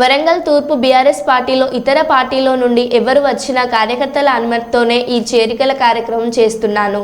వరంగల్ తూర్పు బీఆర్ఎస్ పార్టీలో ఇతర పార్టీలో నుండి ఎవరు వచ్చినా కార్యకర్తల అనుమతితోనే ఈ చేరికల కార్యక్రమం చేస్తున్నాను.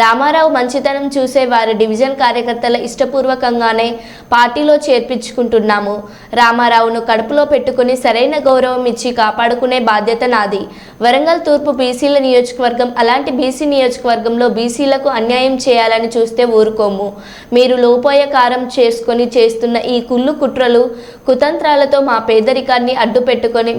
రామారావు మంచితనం చూసే వారి డివిజన్ కార్యకర్తల ఇష్టపూర్వకంగానే పార్టీలో చేర్పించుకుంటున్నాము. రామారావును కడుపులో పెట్టుకుని సరైన గౌరవం ఇచ్చి కాపాడుకునే బాధ్యత నాది. వరంగల్ తూర్పు బీసీల నియోజకవర్గం అలాంటి బీసీ నియోజకవర్గంలో బీసీలకు అన్యాయం చేయాలని చూస్తే ఊరుకోము. మీరు లోపోయకారం చేసుకొని చేస్తున్న ఈ కుళ్ళు కుట్రలు కుతంత్రాలతో మా పేదరికాన్ని అడ్డు పెట్టుకొని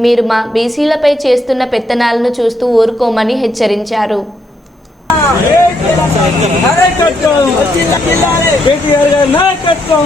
మీరు మా బీసీలపై చేస్తున్న పెత్తనాలను చూస్తూ ఊరుకోమని హెచ్చరించారు. నాయకత్వం!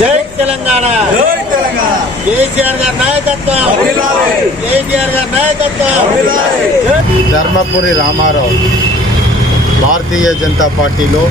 గారి నాయకత్వం జై తెలంగాణ. కేసీఆర్ గారి నాయకత్వం. కేసీఆర్ గారి నాయకత్వం. ధర్మపురి రామారావు భారతీయ జనతా పార్టీలో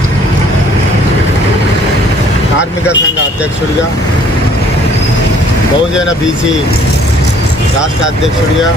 కార్మిక సంఘ అధ్యక్షుడిగా బహుజన బీసీ రాష్ట్ర అధ్యక్షుడిగా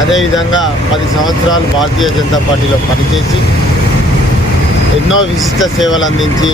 అదేవిధంగా పది సంవత్సరాలు భారతీయ జనతా పార్టీలో పనిచేసి ఎన్నో విశిష్ట సేవలు అందించి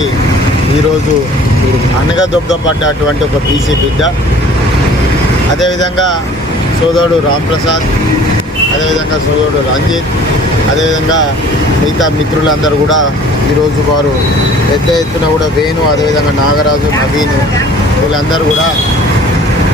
ఈరోజు అనగదొగ్గబడ్డటువంటి ఒక బీసీ బిడ్డ. అదేవిధంగా సోదరుడు రాంప్రసాద్ అదేవిధంగా సోదరుడు రంజిత్ అదేవిధంగా మిగతా మిత్రులందరూ కూడా ఈరోజు వారు పెద్ద ఎత్తున కూడా వేణు అదేవిధంగా నాగరాజు నవీన్ వీళ్ళందరూ కూడా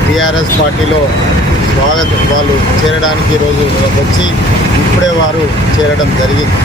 టీఆర్ఎస్ పార్టీలో స్వాగతం వాళ్ళు చేరడానికి ఈరోజు వచ్చి ఇప్పుడే వారు చేరడం జరిగింది.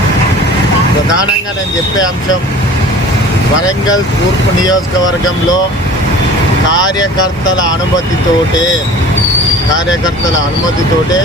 ప్రధానంగా నేను చెప్పే అంశం వరంగల్ తూర్పు నియోజకవర్గంలో కార్యకర్తల అనుమతితోటే కార్యకర్తల అనుమతితోటే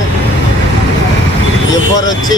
ఎవరొచ్చి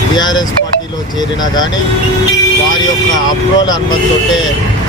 టీఆర్ఎస్ పార్టీలో చేరినా కానీ వారి యొక్క అప్రోల్ అనుమతితోటే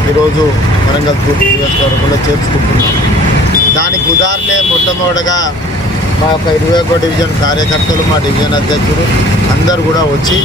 ఈరోజు వరంగల్ తూర్పు నియోజకవర్గంలో చేర్చుకుంటున్నాం. దానికి ఉదాహరణే మొట్టమొదటిగా మా యొక్క ఇరవై ఒక్క డివిజన్ కార్యకర్తలు మా డివిజన్ అధ్యక్షుడు అందరు కూడా వచ్చి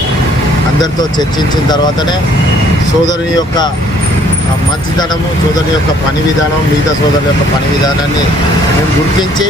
అందరితో చర్చించిన తర్వాతనే సోదరుని యొక్క మంచితనము సోదరుని యొక్క పని విధానం మిగతా సోదరుల యొక్క పని విధానాన్ని మేము గుర్తించి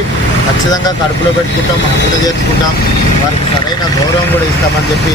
ఖచ్చితంగా కడుపులో పెట్టుకుంటాం హక్కులు చేసుకుంటాం వారికి సరైన గౌరవం కూడా ఇస్తామని చెప్పి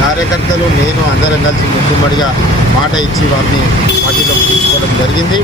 కార్యకర్తలు నేను అందరం కలిసి ముక్కుమ్మడిగా మాట ఇచ్చి వారిని పార్టీలోకి తీసుకోవడం జరిగింది.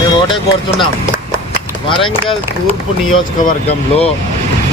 మేము ఒకటే కోరుతున్నాం. వరంగల్ తూర్పు నియోజకవర్గంలో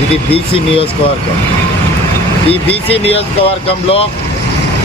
ఇది బీసీ నియోజకవర్గం. ఈ బీసీ నియోజకవర్గంలో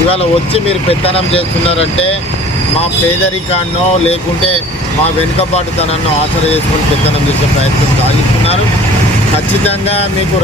ఇవాళ వచ్చి మీరు పెత్తనం చేస్తున్నారంటే మా పేదరికాన్నో లేకుంటే మా వెనుకబాటుతనాన్నో ఆసర చేసుకొని పెత్తనం చేసే ప్రయత్నం సాగిస్తున్నారు. ఖచ్చితంగా మీకు